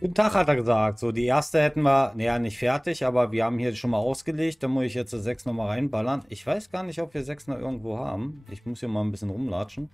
Guten Tag, hat er gesagt. So, die erste hätten wir, naja, nicht fertig, aber wir haben hier schon mal ausgelegt. Da muss ich jetzt sechs nochmal reinballern. Ich weiß gar nicht, ob wir sechs noch irgendwo haben. Ich muss hier mal ein bisschen rumlatschen.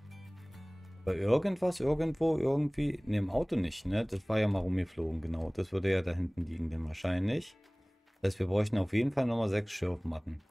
Bei irgendwas, irgendwo, irgendwie. Ne, im Auto nicht, ne? Das war ja mal rumgeflogen, genau. Das würde ja da hinten liegen, denn wahrscheinlich. Das heißt, wir bräuchten auf jeden Fall nochmal sechs Schürfmatten.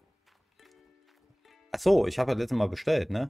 Achso, ich habe ja letztes Mal bestellt, ne?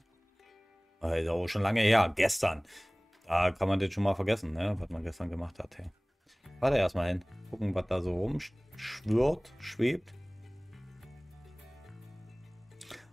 Also schon lange her, gestern. Da kann man das schon mal vergessen, ne? Was man gestern gemacht hat. Hey. Warte erstmal hin. Gucken, was da so rumschwirrt, schwebt.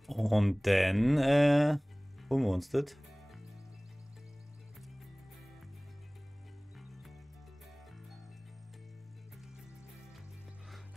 Und dann äh, holen wir uns das.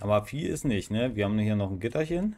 Aber viel ist nicht, ne? Wir haben hier noch ein Gitterchen.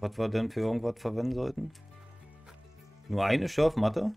Was wir denn für irgendwas verwenden sollten. Nur eine Schürfmatte.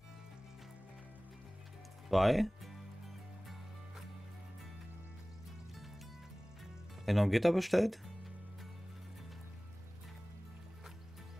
Zwei. Ein Gitter bestellt?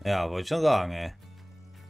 Ja, wollte ich schon sagen, ey.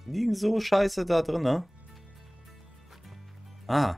Liegen so scheiße da drin, ne? Ah.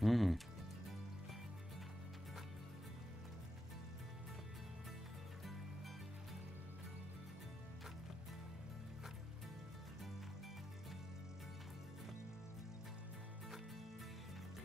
Hm.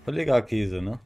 Völliger Käse, ne?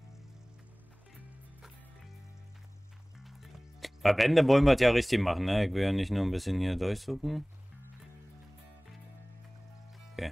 Bei Wände wollen wir es ja richtig machen, ne? Ich will ja nicht nur ein bisschen hier durchsuchen. Okay.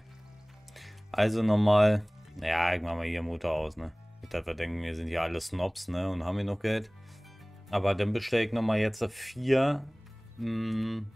Also nochmal. Naja, ich mach mal hier Motor aus, ne? Dass wir denken, wir sind hier alle Snobs, ne? Und haben hier noch Geld. Aber dann bestelle ich nochmal jetzt vier hm,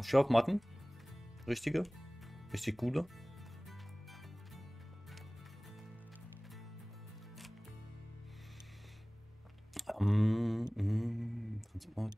Shopmatten. Richtige. Richtig gute.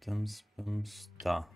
Transport, da.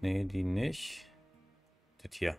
Ne, die nicht. Das hier.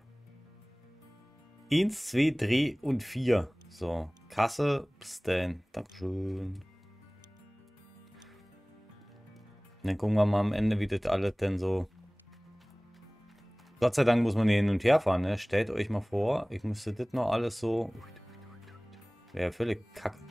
1, 2, 3 und 4. So, Kasse, Stan. Dankeschön. Dann gucken wir mal am Ende, wie das alles denn so... Gott sei Dank muss man hier hin und her fahren, ne? Stellt euch mal vor, ich müsste das noch alles so... Wäre völlig kacke.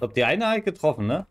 Ich glaube, die eine hat getroffen, ne?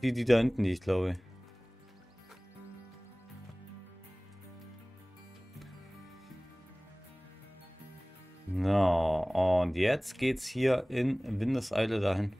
Die, die da hinten liegt, glaube ich. No, und jetzt geht's hier in Windeseile dahin.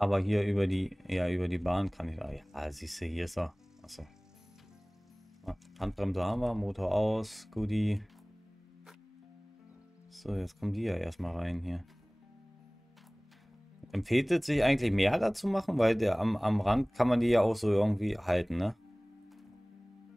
Aber hier über die, ja, über die Bahn kann ich. Ah, ja, siehst du, hier ist er. Achso. Handbremse haben wir, Motor aus, Goodie. So, jetzt kommen die ja erstmal rein hier. Empfiehlt es sich eigentlich mehr dazu machen, weil der am, am Rand kann man die ja auch so irgendwie halten, ne?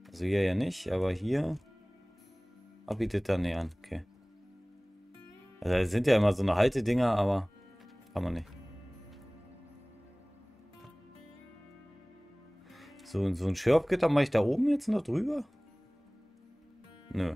Also hier ja nicht, aber hier bietet da nähern, okay. Also es sind ja immer so eine Haltedinger, aber kann man nicht. So, so ein Schirpgitter mache ich da oben jetzt noch drüber? Nö.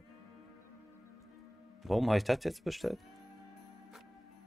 Warum habe ich das jetzt bestellt?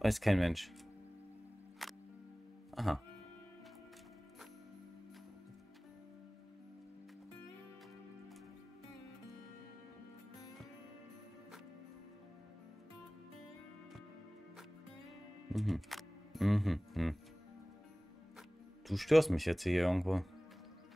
Weiß kein Mensch. Aha. Mhm. Mhm. Mhm. Du störst mich jetzt hier irgendwo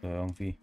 ja, irgendwie.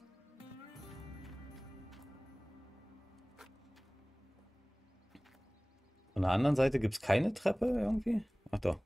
Von der anderen Seite gibt es keine Treppe irgendwie? Ach doch.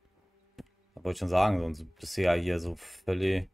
Da wollte ich schon sagen, sonst bist du ja hier so völlig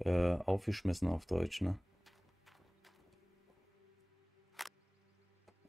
äh, aufgeschmissen auf Deutsch, ne?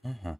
Aha.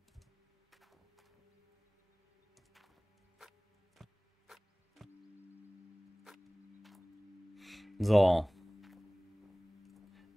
So.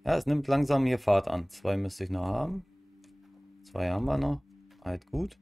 Ja, es nimmt langsam hier Fahrt an. Zwei müsste ich noch haben. Zwei haben wir noch. Halt gut.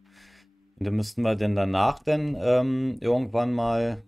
Und dann müssten wir denn danach denn ähm, irgendwann mal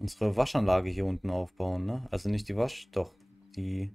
unsere Waschanlage hier unten aufbauen, ne? Also nicht die Wasch, doch, die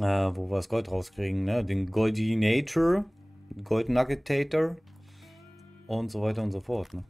äh, wo wir das Gold rauskriegen, ne? Den Goldinator, Gold Nuggetator und so weiter und so fort, ne?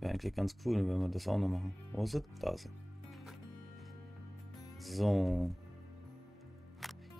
Wäre eigentlich ganz cool, wenn wir das auch noch machen. Wo ist es? Da ist es. So.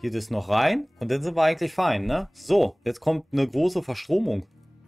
Hier das noch rein und dann sind wir eigentlich fein, ne? So, jetzt kommt eine große Verstromung,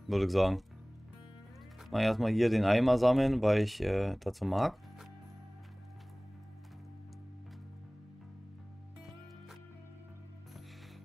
würde ich sagen. Mal erstmal hier den Eimer sammeln, weil ich äh, dazu mag.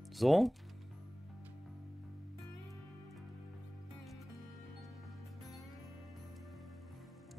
So.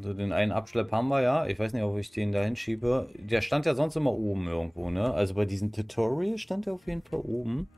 So, den einen Abschlepp haben wir ja. Ich weiß nicht, ob ich den da hinschiebe. Der stand ja sonst immer oben irgendwo, ne? Also bei diesem Tutorial stand er auf jeden Fall oben.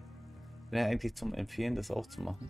Wäre eigentlich zum Empfehlen, das auch zu machen.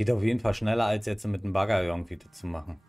Geht auf jeden Fall schneller, als jetzt mit dem Bagger irgendwie zu machen.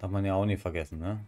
Darf man ja auch nicht vergessen, ne?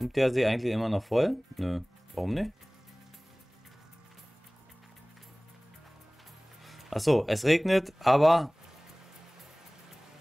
Nimmt der See eigentlich immer noch voll? Nö. Warum nicht? Achso, es regnet, aber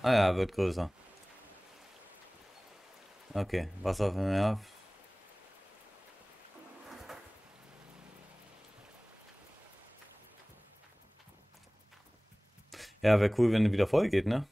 Ah ja, wird größer. Okay, Wasser, ja. Ja, wäre cool, wenn er wieder voll geht, ne?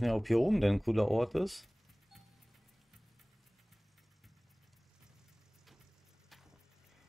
Weiß nicht, ob hier oben denn ein cooler Ort ist.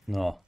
Na.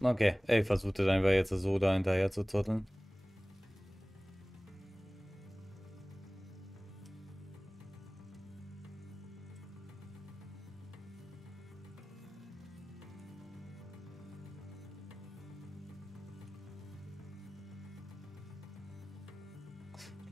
Okay, ey, versucht dann einfach jetzt so da hinterher zu zotteln.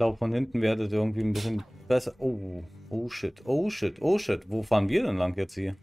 Glaube, von hinten werdet ihr irgendwie ein bisschen besser. Oh, oh shit, oh shit, oh shit. Wo fahren wir denn lang jetzt hier?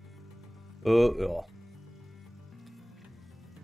Äh, ja.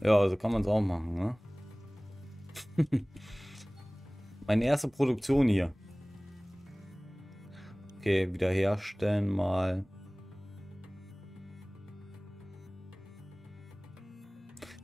ja, also kann man es auch machen, ne? Meine erste Produktion hier. Okay, wiederherstellen mal.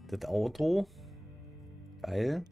Das Auto. Geil.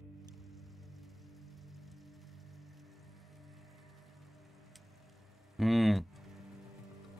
Hm.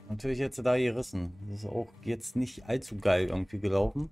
Natürlich jetzt da gerissen. Das ist auch jetzt nicht allzu geil irgendwie gelaufen.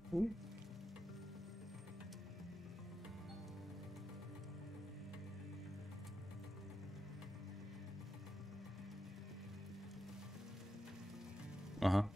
Aha.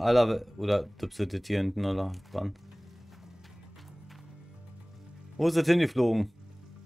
Aller oder düpselt hier hinten oder dran. Wo ist es hingeflogen?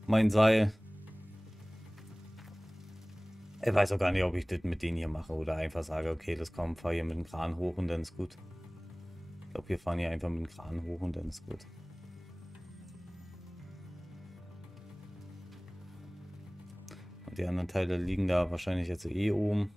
Mein Seil. Ich weiß auch gar nicht, ob ich das mit denen hier mache oder einfach sage, okay, das kommt, fahr hier mit dem Kran hoch und dann ist gut. Ich glaube, wir fahren hier einfach mit dem Kran hoch und dann ist gut. Und die anderen Teile liegen da wahrscheinlich jetzt eh oben.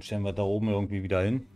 Dann stellen wir da oben irgendwie wieder hin.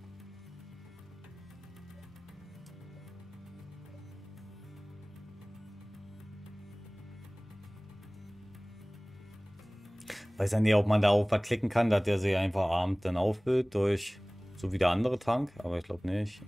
Weiß ja nicht, ob man da darauf klicken kann, dass der sich einfach abend dann auffüllt durch so wie der andere Tank, aber ich glaube nicht.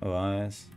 Ja. Weiß.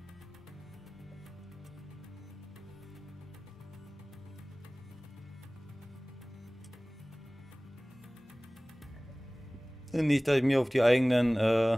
Nicht, dass ich mir auf die eigenen äh,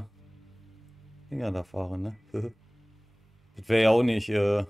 Dinger da fahre, ne? das wäre ja auch nicht äh,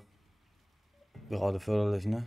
gerade förderlich, ne?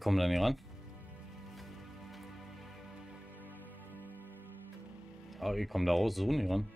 Ich komme da nicht ran. Aber ich komme da auch so nicht ran.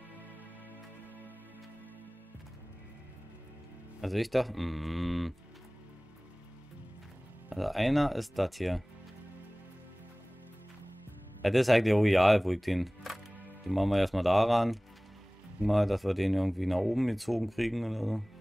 Also ich dachte, mm, also einer ist das hier. Ja, das ist eigentlich royal, wo ich den, den machen wir erstmal daran. Mal, dass wir den irgendwie nach oben gezogen kriegen oder so.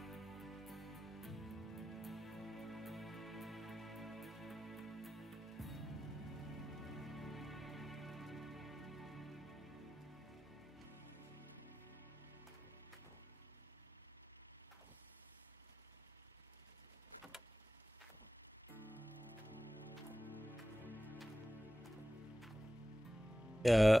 Äh,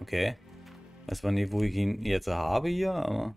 okay. Weiß man nicht, wo ich ihn jetzt habe hier, aber...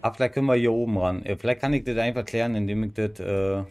Ah, vielleicht können wir hier oben ran. Vielleicht kann ich das einfach klären, indem ich das äh,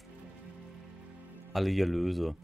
alle hier löse.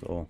So.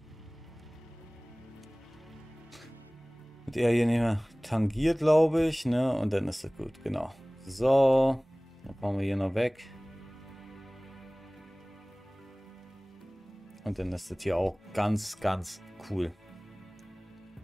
Mit er hier nicht mehr tangiert, glaube ich, ne? Und dann ist das gut, genau. So. Dann fahren wir hier noch weg. Und dann ist das hier auch ganz, ganz cool.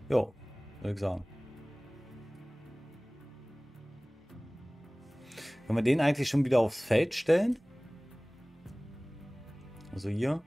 Jo, würde ich sagen. Können wir den eigentlich schon wieder aufs Feld stellen? Also hier.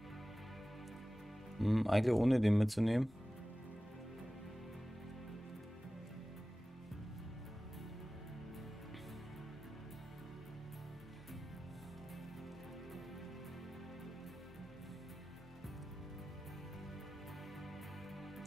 Hm, eigentlich ohne den mitzunehmen.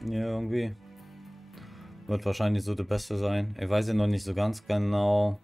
Ja, irgendwie. Wird wahrscheinlich so der Beste sein. Ich weiß ja noch nicht so ganz genau.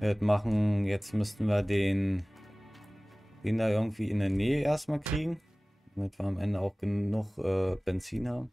Wir machen, jetzt müssten wir den, den da irgendwie in der Nähe erstmal kriegen. Damit wir am Ende auch genug äh, Benzin haben.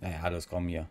Naja, das kommt hier.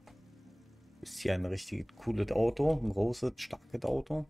Ist hier ein richtig cooles Auto. Ein großes, starkes Auto.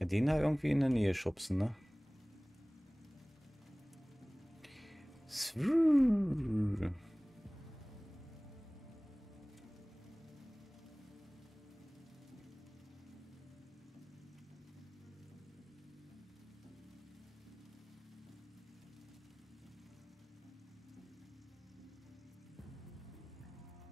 Ja, den da irgendwie in der Nähe schubsen, ne? Swoo.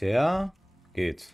Sehr geht.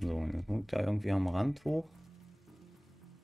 So, jetzt da irgendwie am Rand hoch.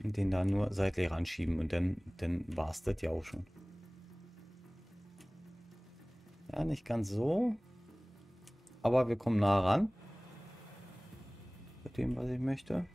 Und den da nur seitlich ranschieben und dann, dann war es das ja auch schon. Ja, nicht ganz so. Aber wir kommen nah ran. Mit dem, was ich möchte.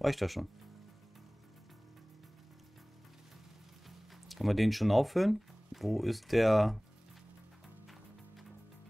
Reicht das schon. Kann man den schon auffüllen? Wo ist der?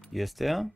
Hier ist der.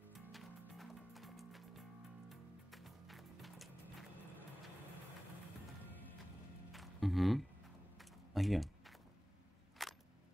Mhm. Ah, hier.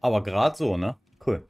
Aber gerade so, ne? Cool.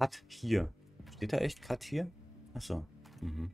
Cut hier. Steht da echt Cut hier? Achso. Mhm.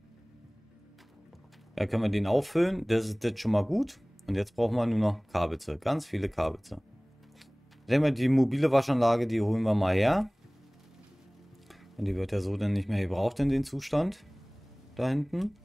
Ja, können wir den auffüllen. Das ist jetzt schon mal gut. Und jetzt brauchen wir nur noch Kabelze. Ganz viele Kabelze. Sehen wir die mobile Waschanlage, die holen wir mal her. Und die wird ja so dann nicht mehr gebraucht in den Zustand. Da hinten.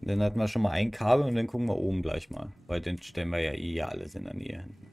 Und dann hatten wir schon mal ein Kabel und dann gucken wir oben gleich mal. Weil den stellen wir ja eh alles in der Nähe hinten.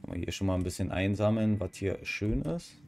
Können wir hier schon mal ein bisschen einsammeln, was hier schön ist.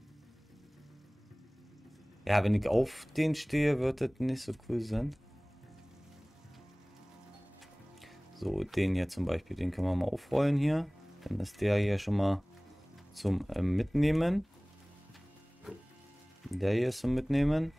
Ja, wenn ich auf den stehe, wird das nicht so cool sein. So, den hier zum Beispiel, den können wir mal aufrollen hier. Dann ist der hier schon mal zum äh, Mitnehmen. Der hier ist zum Mitnehmen.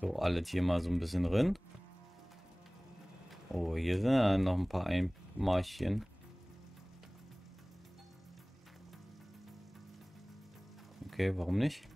So, alles hier mal so ein bisschen drin. Oh, hier sind ja noch ein paar Einmarchen. Okay, warum nicht?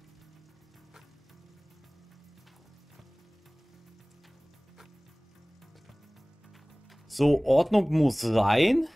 So, Ordnung muss rein.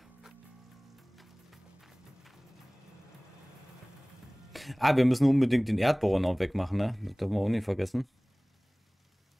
Ah, wir müssen unbedingt den Erdbohrer noch wegmachen, ne? Das dürfen wir auch nicht vergessen.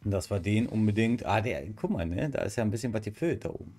Das war den unbedingt. Ah, der, guck mal, ne? Da ist ja ein bisschen was gefüllt da oben.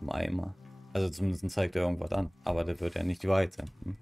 Im Eimer. Also zumindest zeigt er irgendwas an. Aber das wird ja nicht die Wahrheit sein. Hm?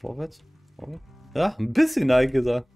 Vorwärts. vorwärts. Ja, ein bisschen nein gesagt.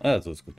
Ah, so ist gut.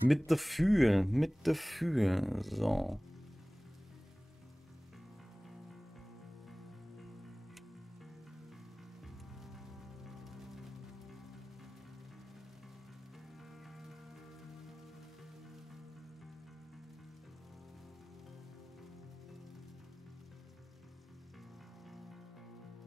Mit Gefühl, mit Gefühl. So.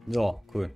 Ja, cool.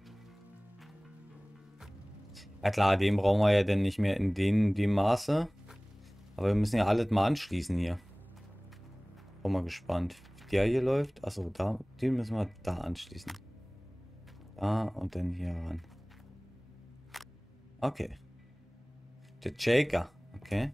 Ja klar, den brauchen wir ja dann nicht mehr in den, dem Maße. Aber wir müssen ja alles mal anschließen hier. Bin mal gespannt, wie der hier läuft. Achso, da, den müssen wir da anschließen. Da und dann hier ran. Okay. Der Shaker. Okay.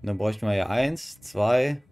Und dann bräuchten wir ja eins, zwei,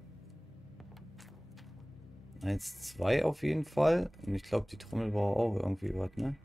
1, 2 auf jeden Fall. Und ich glaube, die Trommel braucht auch irgendwie was, ne?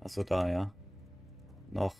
Achso, da, ja. Noch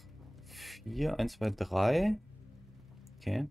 4, 1, 2, 3. Okay.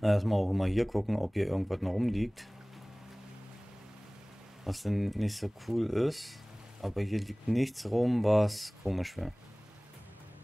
Na, erstmal auch immer hier gucken, ob hier irgendwas noch rumliegt. Was denn nicht so cool ist. Aber hier liegt nichts rum, was komisch wäre.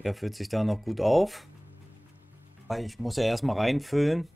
Er fühlt sich da noch gut auf. Ich muss ja erstmal reinfüllen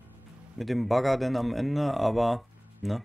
mit dem Bagger dann am Ende, aber ne,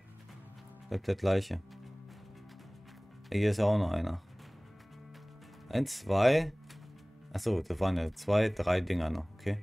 bleibt der gleiche. Hier ist ja auch noch einer. Eins, zwei. Achso, das waren ja zwei, drei Dinger noch. Okay.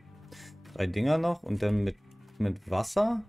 Drei Dinger noch und dann mit, mit Wasser.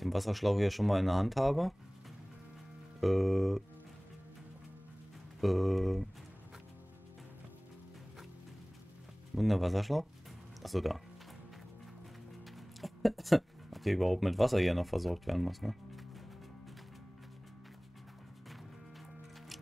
Den Wasserschlauch hier schon mal in der Hand habe. Äh. Äh. Und der Wasserschlauch? Achso, da. okay, überhaupt mit Wasser hier noch versorgt werden muss, ne?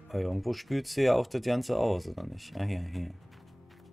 Aber irgendwo spült sie ja auch das Ganze aus, oder nicht? Ah, hier, hier.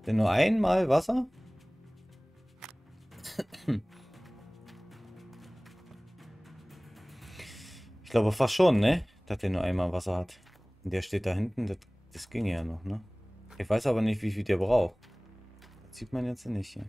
Denn nur einmal Wasser? ich glaube fast schon, ne? Dass der nur einmal Wasser hat. Und der steht da hinten, das, das ging ja noch, ne? Ich weiß aber nicht, wie viel der braucht. Sieht man jetzt nicht hier.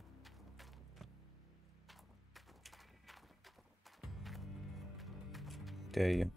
der hier.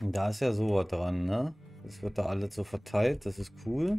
Da ist ja sowas dran, ne? Das wird da alles so verteilt, das ist cool.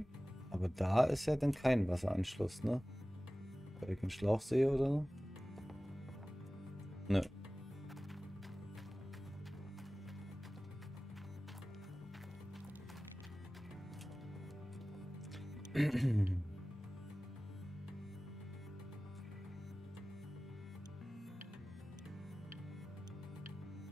Aber da ist ja dann kein Wasseranschluss, ne? Weil ich einen Schlauch sehe oder so. Nö.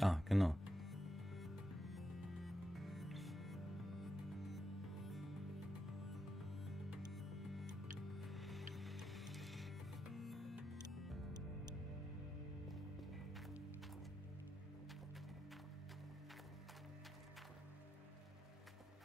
Ah, genau.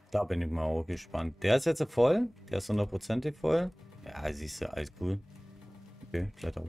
Da bin ich mal auch gespannt. Der ist jetzt voll. Der ist hundertprozentig voll. Ja, siehst du, alles cool. Okay, Kletter hoch.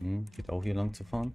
Hm, geht auch hier lang zu fahren.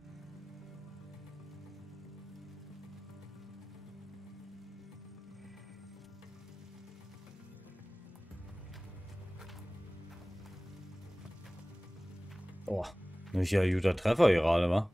Nicht ja guter Treffer gerade, wa?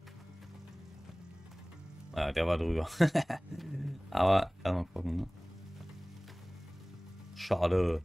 Ja, der war drüber. Aber, mal gucken, ne? Schade.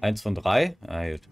Eins von drei? Ja, gut.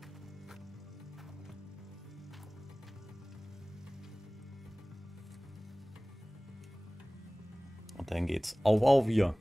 Und dann geht's auf, auf hier.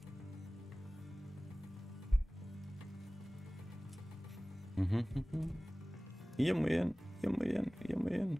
Mhm, mhm. Hier, Mähen. Hier mal hin, hier mal hin.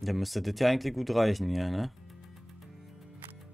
Der müsste das ja eigentlich gut reichen hier, ne?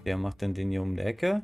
Der macht dann den hier um die Ecke.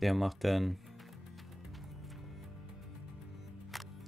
Der macht dann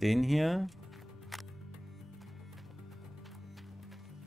den hier.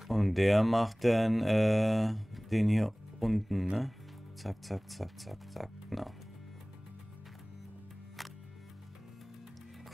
Und der macht dann äh, den hier unten, ne? Zack, zack, zack, zack, zack, genau.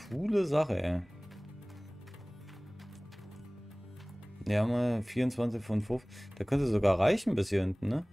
Coole Sache, ey. Ja, mal 24 von 5. Der könnte sogar reichen bis hier hinten, ne?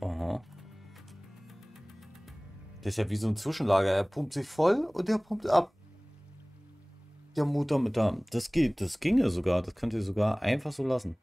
Aha. Das ist ja wie so ein Zwischenlager. Er pumpt sich voll und der pumpt ab. Der Motor mit da. Das geht, das ginge sogar. Das könnt ihr sogar einfach so lassen.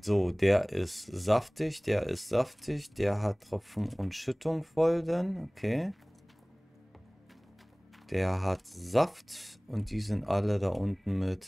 So, der ist saftig, der ist saftig, der hat Tropfen und Schüttung voll dann, okay. Der hat Saft und die sind alle da unten mit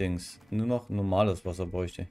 Dings. Nur noch normales Wasser bräuchte ich.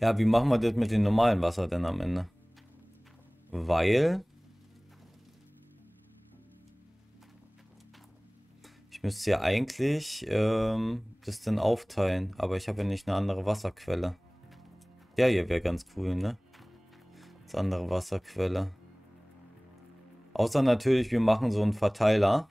Ja, wie machen wir das mit dem normalen Wasser denn am Ende? Weil Ich müsste ja eigentlich ähm, das dann aufteilen, aber ich habe ja nicht eine andere Wasserquelle. Der hier wäre ganz cool, ne? Das andere Wasserquelle. Außer natürlich, wir machen so einen Verteiler.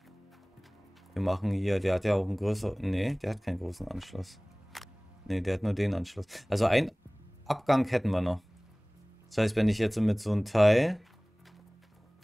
Wir machen hier, der hat ja auch einen größeren... Ne, der hat keinen großen Anschluss. Ne, der hat nur den Anschluss. Also ein Abgang hätten wir noch. Das heißt, wenn ich jetzt mit so einem Teil...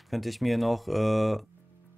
Könnte ich mir noch äh,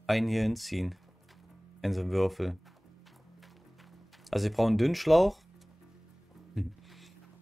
einen hier hinziehen. In so einem Würfel. Also ich brauche einen Dünnschlauch.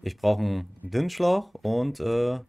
Ich brauche einen Dünnschlauch und äh,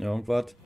irgendwas.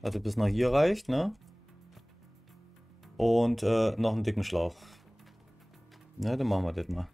Also bis nach hier reicht, ne? Und äh, noch einen dicken Schlauch. Na, dann machen wir das mal.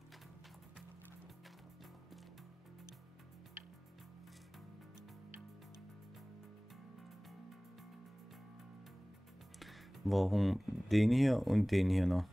Warum den hier und den hier noch?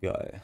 Geil.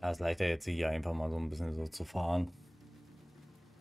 Ja, ist leichter jetzt hier einfach mal so ein bisschen so zu fahren.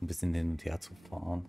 Ein bisschen hin und her zu fahren.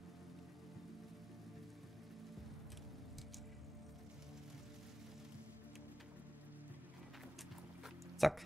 Zack.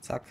Zack.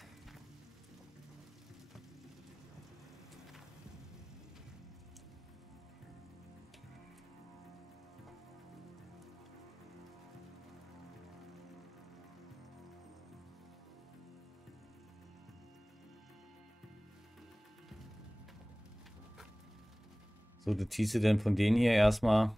So, du ziehst du denn von denen hier erstmal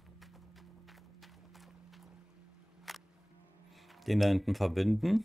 den da hinten verbinden.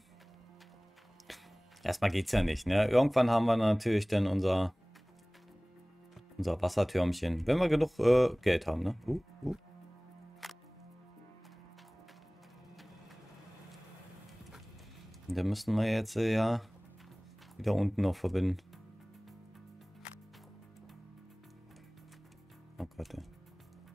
Erstmal geht es ja nicht, ne? Irgendwann haben wir natürlich dann unser unser Wassertürmchen, wenn wir genug äh, Geld haben, ne? Uh, uh. Und dann müssen wir jetzt äh, ja wieder unten noch verbinden.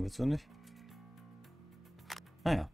Warum willst du nicht? Naja. Ah,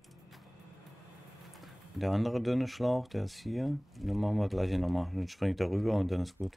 der andere dünne Schlauch, der ist hier. Und dann machen wir gleich nochmal. Dann springt er rüber und dann ist gut.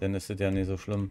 Dann ist es ja nicht so schlimm.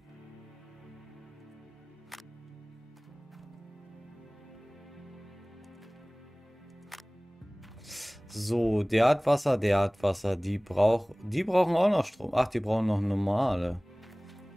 So, der hat Wasser, der hat Wasser. Die braucht, die brauchen auch noch Strom. Ach, die brauchen noch normale,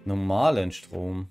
normalen Strom.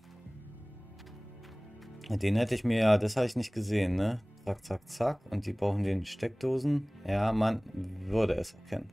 Den hätte ich mir ja, das habe ich nicht gesehen, ne? Zack, zack, zack. Und die brauchen den Steckdosen. Ja, man würde es erkennen.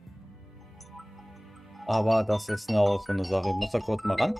Aber das ist auch so eine Sache. Ich muss da kurz mal ran.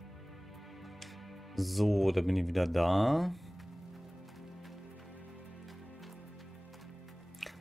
So, da bin ich wieder da.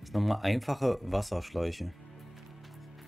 Das nochmal einfache Wasserschläuche.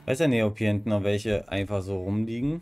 Weiß ja nicht, ob hier hinten noch welche einfach so rumliegen.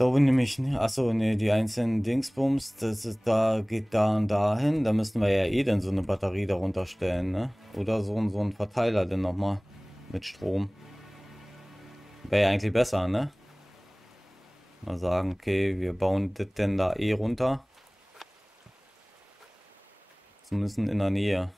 Glaube nämlich, achso, ne, die einzelnen Dingsbums, das ist, da geht da und dahin. Da müssten wir ja eh dann so eine Batterie darunter stellen, ne? Oder so, so ein Verteiler dann nochmal mit Strom. Wäre ja eigentlich besser, ne? Mal sagen, okay, wir bauen das denn da eh runter. Zumindest in der Nähe.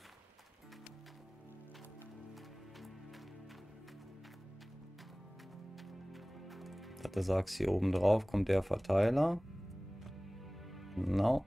Du sagst, hier oben drauf kommt der Verteiler. Genau.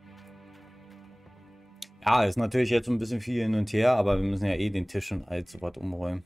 Ja, ist natürlich jetzt ein bisschen viel hin und her, aber wir müssen ja eh den Tisch und all so was umräumen.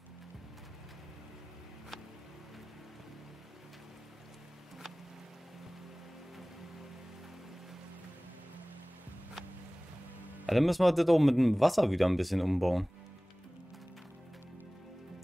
Ja, dann müssen wir das auch mit dem Wasser wieder ein bisschen umbauen.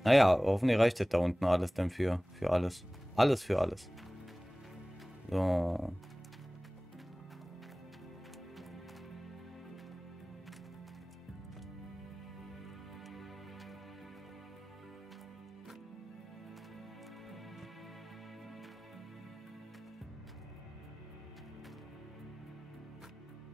Naja, hoffentlich reicht das da unten alles dann für, für alles. Alles für alles. So.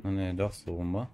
Ne, doch so rum, wa?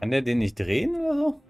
Kann der den nicht drehen oder so?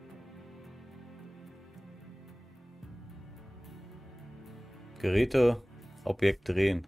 Geräte, Objekt drehen.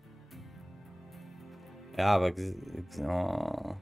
Ja, aber... Oh.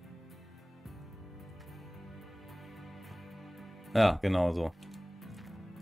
Ja, genau so.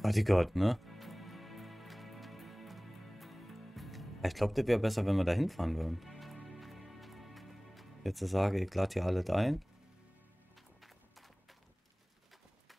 Gott, Gott, ne? Ich glaube, das wäre besser, wenn wir da hinfahren würden. Jetzt sage ich, lade hier alles ein.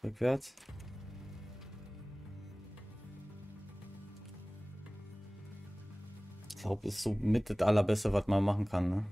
Rückwärts. Glaube, ist so mit das allerbeste, was man machen kann, ne?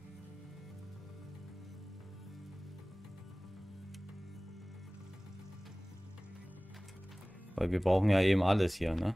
Weil wir brauchen ja eben alles hier, ne?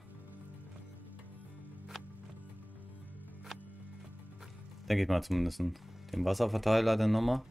Denke ich mal zumindest. Den Wasserverteiler dann nochmal.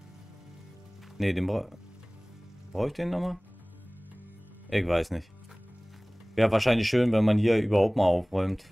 Ne, den brauche brauch ich den nochmal? Ich weiß nicht. Wäre wahrscheinlich schön, wenn man hier überhaupt mal aufräumt.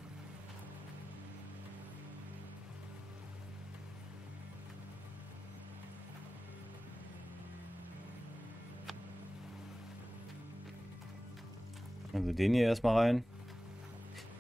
Den hier erstmal rein.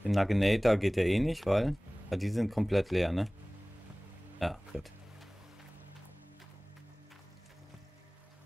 Den Nuggenator geht ja eh nicht, weil, weil die sind komplett leer, ne? Ja, gut.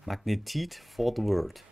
Magnetit for the world.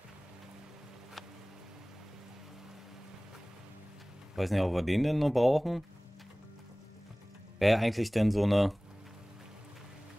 Weiß nicht, ob wir den denn noch brauchen. Wäre eigentlich denn so eine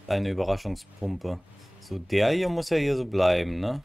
kleine Überraschungspumpe. So, der hier muss ja hier so bleiben, ne?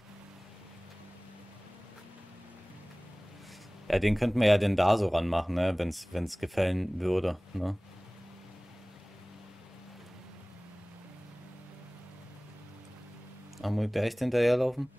Ja, den könnten wir ja denn da so ranmachen, ne? Wenn es gefallen würde, ne? Muss der echt hinterherlaufen?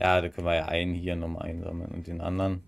Ja, da können wir ja einen hier nochmal einsammeln und den anderen.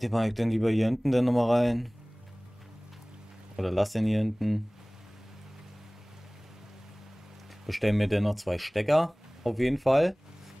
Den mache ich dann lieber hier hinten dann nochmal rein. Oder lass den hier hinten. Bestellen mir dann noch zwei Stecker. Auf jeden Fall.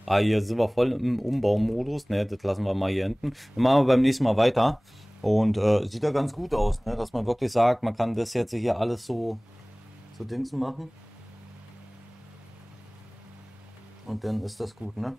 Ah, hier sind wir voll im Umbaumodus. Ne, das lassen wir mal hier hinten. Dann machen wir beim nächsten Mal weiter. Und äh, sieht ja ganz gut aus, ne? dass man wirklich sagt, man kann das jetzt hier alles so, so Dings machen. Und dann ist das gut, ne?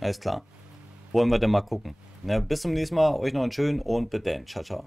Alles klar. Wollen wir dann mal gucken. Ne? Bis zum nächsten Mal. Euch noch einen schönen und bitte. Ciao, ciao.